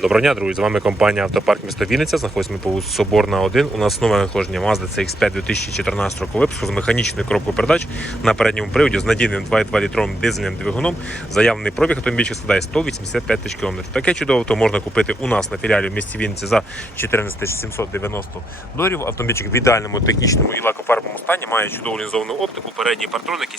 Доброго дня, друзі! З вами компанія Автопарк міста Вінниця. Знаходимося ми по вулиці Соборна 1. У нас нове надходження Mazda CX-5 2014 року випуску з механічною коробкою передач на передньому приводі з надійним 2,2 літровим дизельним двигуном. Заявлений пробіг автомобільчик складає 185 тисяч кілометрів. Таке чудово авто можна купити у нас на філіалі в місті Вінниці за 14 790 доларів. Автомобільчик в ідеальному технічному і лакофарбовому стані має чудову лінзовану оптику, передні партроники,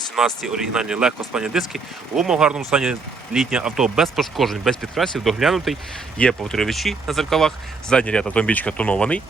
17 оригінальні легкосплавні диски, гума в гарному стані літнє авто без пошкоджень, без підкрасів, доглянутий. Є повторювачі на зеркалах, задній ряд автомобільчика тонований.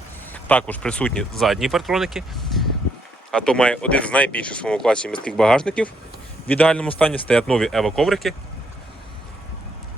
Також присутні задні партроники. Авто має один з найбільших в своєму класі міських багажників. В ідеальному стані стоять нові ево-коврики.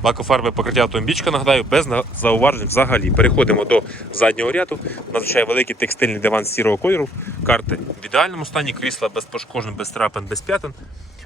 Лакофарбове покриття автомобільчика, нагадаю, без зауважень взагалі. Переходимо до заднього ряду. Надзвичайно великий текстильний диван сірого кольору. Карти в ідеальному стані, крісла без пошкоджень, без трапин, без п'ятин.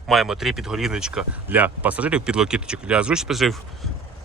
Маємо три підголівничка для пасажирів, підлокіточок для зручних пасажирів.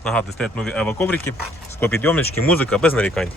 Нагадую, стоять нові ево-коврики, склопідйомнички, музика без нарікань.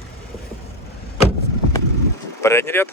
Передній ряд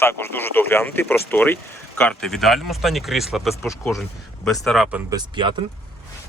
також дуже доглянутий, просторий. Карти в ідеальному стані, крісла без пошкоджень, без тарапин, без п'ятин.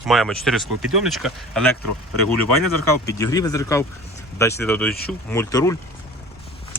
Маємо 4 склопідйомничка, електрорегулювання дзеркал, підігріви дзеркал, датчики до дощу, мультируль,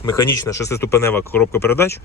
механічна шестиступенева коробка передач,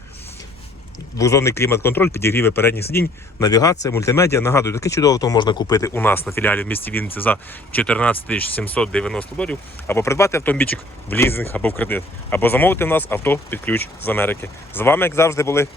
двозонний клімат-контроль, підігріви передніх сидінь, навігація, мультимедіа. Нагадую, таке чудове авто можна купити у нас на філіалі в місті Вінниці за 14 790 доларів, або придбати автомобільчик в лізинг або в кредит, або замовити в нас авто під ключ з Америки. З вами, як завжди, були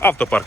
Автопарк.